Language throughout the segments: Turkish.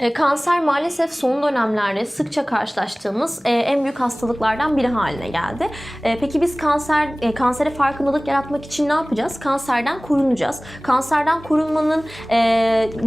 E, kanser maalesef son dönemlerde sıkça karşılaştığımız e, en büyük hastalıklardan biri haline geldi. E, peki biz kanser e, kansere farkındalık yaratmak için ne yapacağız? Kanserden korunacağız. Kanserden korunmanın e,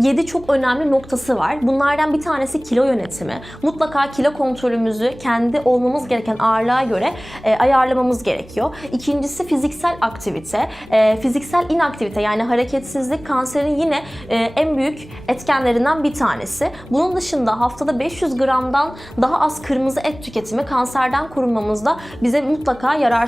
7 çok önemli noktası var. Bunlardan bir tanesi kilo yönetimi. Mutlaka kilo kontrolümüzü kendi olmamız gereken ağırlığa göre e, ayarlamamız gerekiyor. İkincisi fiziksel aktivite. E, fiziksel inaktivite yani hareketsizlik kanserin yine e, en büyük etkenlerinden bir tanesi. Bunun dışında haftada 500 gramdan daha az kırmızı et tüketimi kanserden korunmamızda bize mutlaka yarar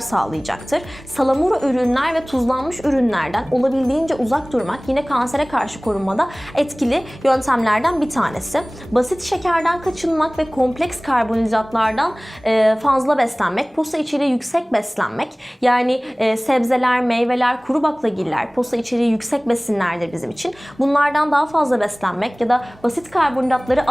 sağlayacaktır. Salamura ürünler ve tuzlanmış ürünlerden olabildiğince uzak durmak yine kansere karşı korunmada etkili yöntemlerden bir tanesi. Basit şekerden kaçınmak ve kompleks karbonhidratlardan e, fazla beslenmek, posa içeriği yüksek beslenmek yani e, sebzeler, meyveler, kuru baklagiller posa içeriği yüksek besinlerdir bizim için. Bunlardan daha fazla beslenmek ya da basit karbonhidratları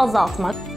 azaltmak.